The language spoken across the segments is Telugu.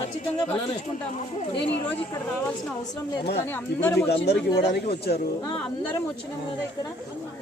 ఖచ్చితంగా పట్టించుకుంటాము. నేను ఈ రోజు ఇక్కడ రావాల్సిన అవసరం లేదు కానీ అందరం అందరికి. ఇవ్వడానికి వచ్చారు. ఆ, అందరం వచ్చినాం కదా ఇక్కడ.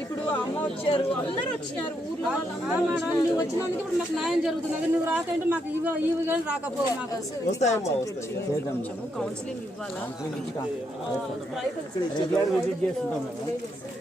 ఇప్పుడు అమ్మ వచ్చారు. అందరూ వచ్చినారు. ఊర్లో మేడం నువ్వు వచ్చినందుకు ఇప్పుడు మాకు న్యాయం జరుగుతుంది. నువ్వు రాకంటే మాకు ఇవి ఇవి కానీ రాకపోవు మాకు. కౌన్సిలింగ్ ఇవ్వాలా?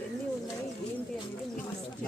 ఎన్ని ఉన్నాయి ఏంటి అనేది మీరు చెప్తే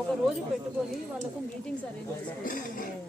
ఒక రోజు పెట్టుకొని వాళ్ళకు మీటింగ్స్ అరేంజ్ చేసుకొని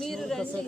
మీరు రండి.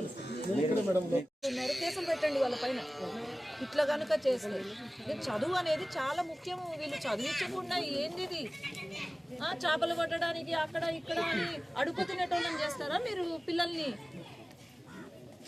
ఉన్నారు, కేసులు పెట్టండి వాళ్ళ పైన. ఇట్లా కనుక చేస్తే. ఇది చదువు అనేది చాలా ముఖ్యము వీళ్ళు చదివించకుండా ఏంది ఇది? ఆ, చేపలు పట్టడానికి అక్కడ ఇక్కడ అని అడుగు తినేటోళ్ళని చేస్తారా మీరు పిల్లల్ని?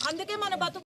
అందుకే మన బతుకు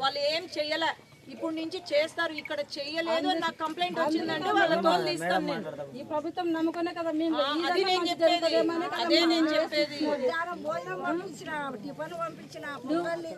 వాళ్ళు ఏం చెయ్యలే. ఇప్పుడు నుంచి చేస్తారు ఇక్కడ చెయ్యలేదు అని నాకు కంప్లైంట్ వచ్చిందంటే వాళ్ళ తోలు తీస్తాను నేను. ఈ ప్రభుత్వం నమ్ముకునే కదా మేము అది నేను చెప్పేది. అదే నేను చెప్పేది. భోజనం పంపించిన టిఫిన్ పంపించిన